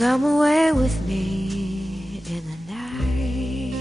Come away with me in the night.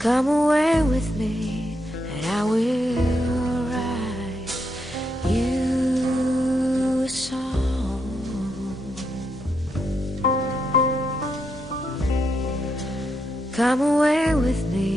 Come away with me, and I will write you a song. Come away with me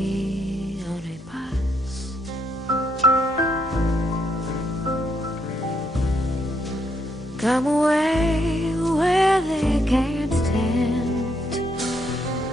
Come away where they can't tempt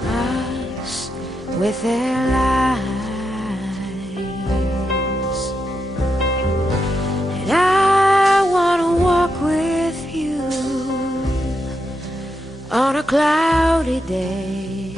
us with their lies. And I want to walk with you on a cloudy day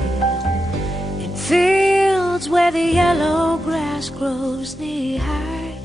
in fields where the yellow grass grows knee high.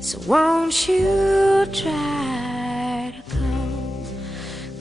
So won't you try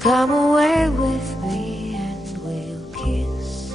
come away with me and we'll kiss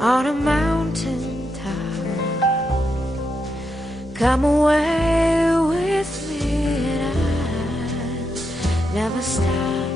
on a mountain top. Come away with me and I'll never stop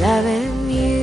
loving you.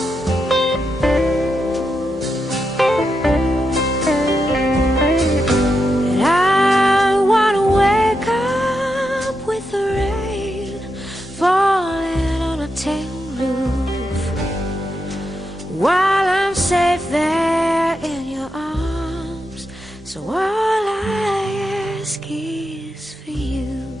While I'm safe there in your arms. So all I ask is for you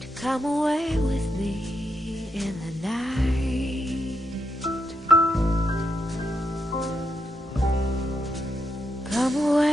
to come away with me in the night. Come away.